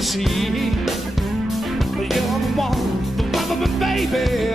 can see that you're the one, the one of my baby.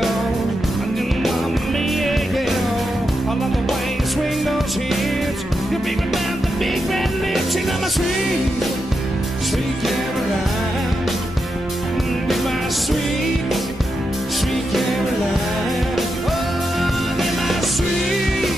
And you love me, yeah. I love the way you swing those hips. You beat me down the big red lips. You know my sweet, sweet Caroline. Be my sweet, sweet Caroline. Oh, be my sweet,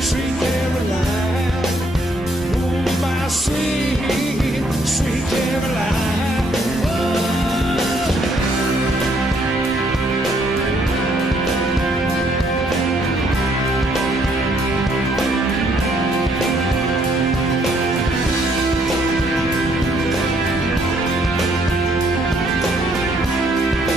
sweet Caroline. Oh, be my sweet, sweet Caroline.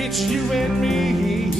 It's you and me.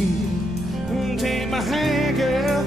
Take my hand, girl,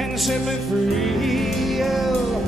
and set me free. Oh.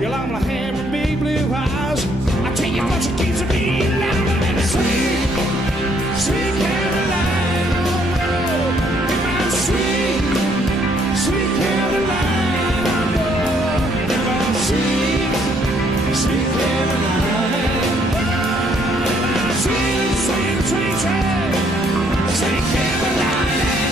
You're on my hand big blue eyes. I tell you what, you keeps me.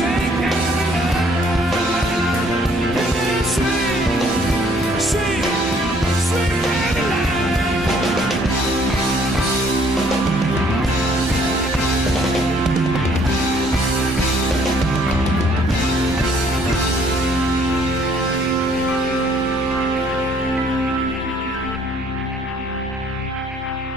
Take